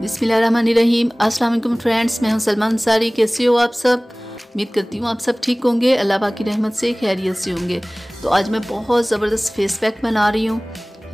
बिस्मिल्लाहिर्रहमानिर्रहीम। अस्सलाम फ्रेंड्स, मैं हूँ सलमान अंसारी कैसे हो आप सब? उम्मीद करती हूँ आप सब ठीक होंगे। अल्लाह पाक की रहमत से, खैरियत से होंगे। तो आज मैं बहुत ज़बरदस्त फेस पैक बना रही हूँ।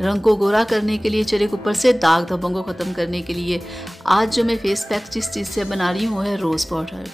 रंग को गोरा करने के लिए, चेहरे के ऊपर से दाग धब्बों को ख़त्म करने के लिए। आज जो मैं फेस पैक जिस चीज़ से बना रही हूँ, वो है रोज़ पाउडर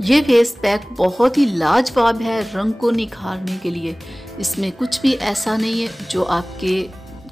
ये फेस पैक बहुत ही लाजवाब है रंग को निखारने के लिए। इसमें कुछ भी ऐसा नहीं है जो आपके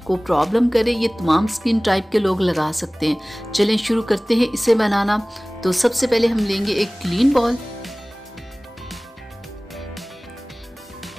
को प्रॉब्लम करे, ये तमाम स्किन टाइप के लोग लगा सकते हैं। चलें, शुरू करते हैं इसे बनाना। तो सबसे पहले हम लेंगे एक क्लीन बॉल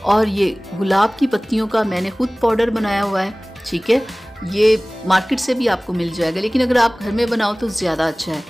और ये गुलाब की पत्तियों का मैंने खुद पाउडर बनाया हुआ है, ठीक है? ये मार्केट से भी आपको मिल जाएगा, लेकिन अगर आप घर में बनाओ तो ज़्यादा अच्छा है।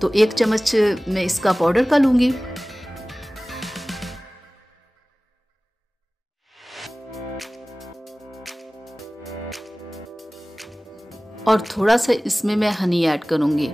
तो एक चम्मच मैं इसका पाउडर का लूँगी। और थोड़ा सा इसमें मैं हनी ऐड करूँगी।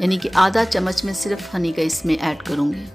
यानी कि आधा चम्मच में सिर्फ़ हनी का इसमें ऐड करूँगी।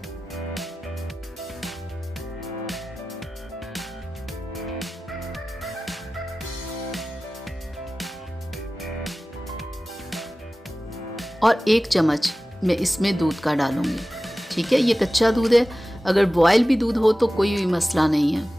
और एक चम्मच मैं इसमें दूध का डालूँगी। ठीक है, ये कच्चा दूध है। अगर बॉयल भी दूध हो तो कोई भी मसला नहीं है।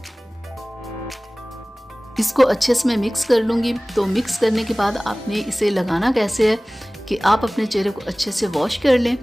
इसको अच्छे से मैं मिक्स कर लूँगी। तो मिक्स करने के बाद आपने इसे लगाना कैसे है कि आप अपने चेहरे को अच्छे से वॉश कर लें।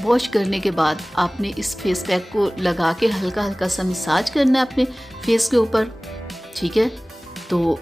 वॉश करने के बाद आपने इस फेस पैक को लगा के हल्का हल्का सा मिसाज करना है अपने फेस के ऊपर। ठीक है? तो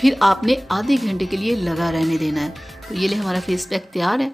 फिर आपने आधे घंटे के लिए लगा रहने देना है। तो ये लिए हमारा फेस पैक तैयार है।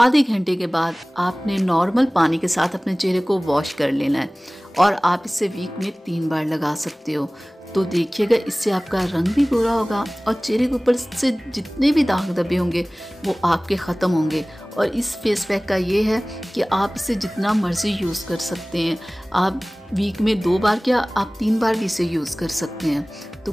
आधे घंटे के बाद आपने नॉर्मल पानी के साथ अपने चेहरे को वॉश कर लेना है। और आप इसे वीक में तीन बार लगा सकते हो। तो देखिएगा, इससे आपका रंग भी गोरा होगा और चेहरे के ऊपर से जितने भी दाग दबे होंगे, वो आपके ख़त्म होंगे। और इस फेस पैक का ये है कि आप इसे जितना मर्ज़ी यूज़ कर सकते हैं। आप वीक में दो बार क्या आप तीन बार भी इसे यूज़ कर सकते हैं। तो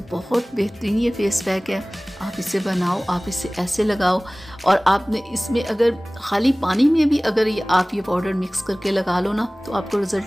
बहुत बेहतरीन ये फेस पैक है। आप इसे बनाओ, आप इसे ऐसे लगाओ। और आपने इसमें अगर खाली पानी में भी अगर ये आप ये पाउडर मिक्स करके लगा लो ना तो आपको रिज़ल्ट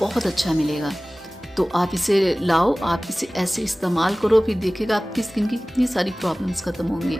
बहुत अच्छा मिलेगा। तो आप इसे लाओ, आप इसे ऐसे इस्तेमाल करो, फिर देखेगा आपकी स्किन की कितनी सारी प्रॉब्लम्स ख़त्म होंगी।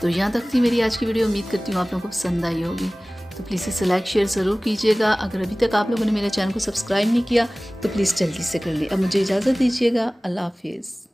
तो यहाँ तक थी मेरी आज की वीडियो उम्मीद करती हूँ आप लोगों को पसंद आई होगी। तो प्लीज़ इसे लाइक शेयर ज़रूर कीजिएगा। अगर अभी तक आप लोगों ने मेरे चैनल को सब्सक्राइब नहीं किया तो प्लीज़ जल्दी से कर ली। अब मुझे इजाज़त दीजिएगा। अल्लाह हाफिज़।